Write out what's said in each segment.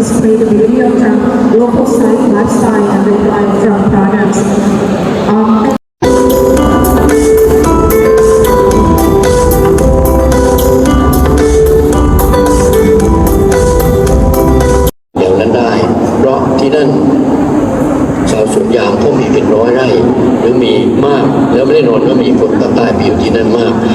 display the video from local site, lifestyle, and reply from products. Um, อย่างนั้นได้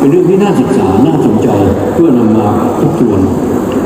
เป็นเรื่องที่น่าศึกษา น่าสนใจเพื่อนำมาทบทวน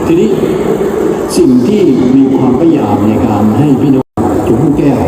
ทีนี้สิ่งที่มีความพยายามในการให้พี่น้องชมพู่แก้ว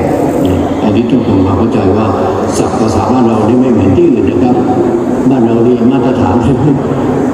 เนี่ยอันนี้ต้องทำความเข้าใจว่าศัพท์ภาษาบ้านเรานี่ไม่เหมือนที่อื่นนะครับ บ้านเรานี่มาตรฐาน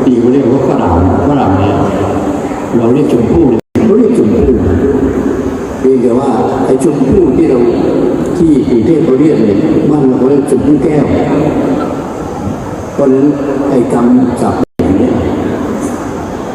อีกเขาเรียกว่าฝรั่งฝรั่งเนี่ยเราเรียกชมพู่เนี่ยเขาเรียกชมพู่เพียงแต่ว่าไอ้ชมพู่ที่เราที่กรุงเทพเราเรียกเนี่ยบ้านเราเขาเรียกชมพู่แก้ว ราะฉะนั้นไอ้คำศัพท์เนี่ย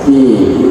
ที่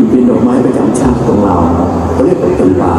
เป็นดอกไม้ประจำชาติของเราเขาเรียกว่าจำปา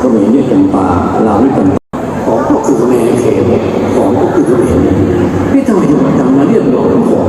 ก็มีเรียกจำปาเราเรียกจำปาของก็คือเมรเขมของก็คือเขมรนี่ทำไมถึงจำมาเรียกดอกของ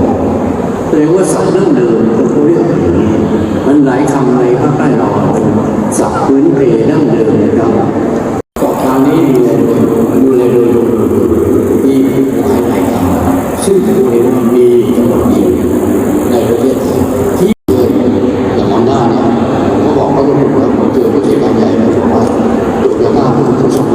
แสดงว่าศัพท์เรื่องเดิมเขาเรียกอย่างนี้มันหลายคำในภาคใต้เราเป็นศัพท์พื้นเพดั้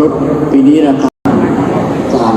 รดปีนี้ราคาการ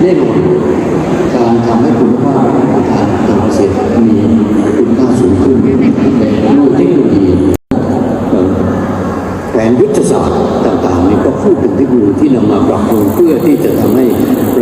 แน่นอนการทำให้คุณภาพอาหารการเกษตรมีคุณค่าสูงขึ้นในรูปเทคโนโลยีเอ่อแผนยุทธศาสตร์ต่างๆนี่ก็พูดถึงเทคโนโลยีที่นำมาปรับปรุงเพื่อที่จะทำให้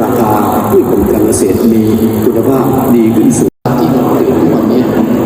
ราคาพืชผลการเกษตรมีคุณภาพดีขึ้นสูง ที่เราตื่นทุกวันนี้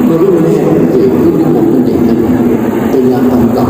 เมื่อรุ่นแรกตื่นรุ่นที่ผมเป็นเด็กนั้นเป็นงานทำเก่า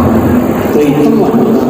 กรีดทั้งวันนะครับ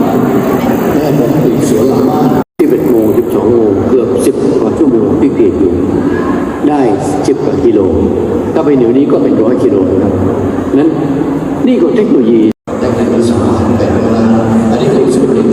แม่ผมกรีดสวนหลังบ้านที่เป็นโมงสิบสองโมงเกือบสิบกว่าชั่วโมงที่กรีดอยู่ ได้สิบกว่ากิโล ถ้าไปเดี๋ยวนี้ก็เป็นร้อยกิโลนะครับนั้นนี่ก็เทคโนโลยีแต่ใน ภาษาแต่เวลาอันนี้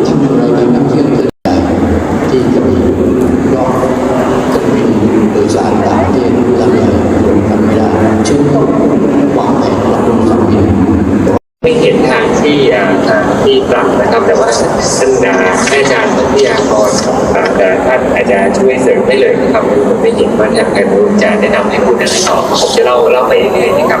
นะนไรต่อผมจะเล่าเล่าไปเรื่อยๆนะครับ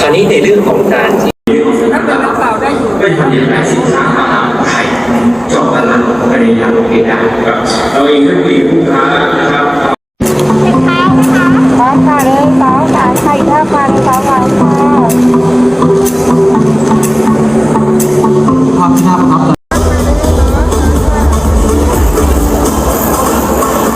คราวนี้ในเรื่องของการที่ถ้าเกิดนักเราได้อย่างไรสินค้ามหาวิทยาลัยจบตลาดภายในทาโรงเรียนได้ครับเราเองก็คุยกับลูกค้านะครับ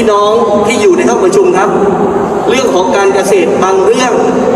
พี่น้องที่อยู่ในห้องประชุมครับ เรื่องของการเกษตรบางเรื่อง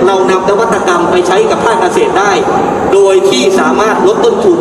เรานำนวัตกรรมไปใช้กับภาคเกษตรได้ โดยที่สามารถลดต้นทุน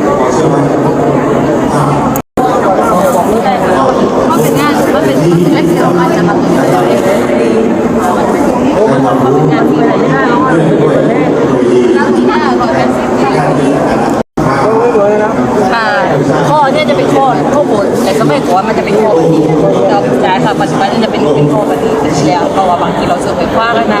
ว่ามันจะเป็นโคแบบนี้เราใช่ค่ะปัจจุบันจะเป็นเป็นโคแบบนี้แล้วเพราะว่าบางทีเราเจอไปกว้างนะ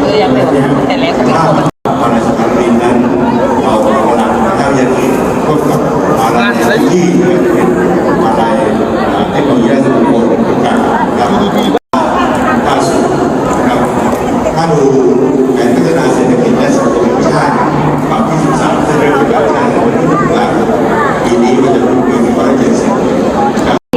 คือยังเป็นแต่แล้วก็เป็นโคแบบนี้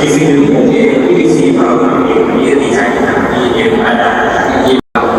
อีกสิ่งหนึ่งที่ที่เราอยู่นี่ใจนะครัที่เอ็อาร์ที่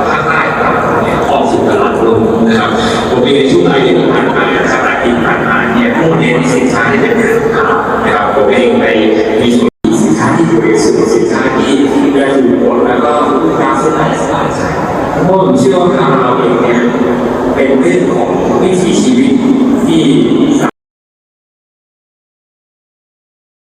ภาคใต้ของเนี่ยคองสุตลาดลงนะครับผมในช่วงปีที่ผ่านจัดาานเนี่ยผู้เรีนสินค้าที่นะครับผมเองไปสินค้ที่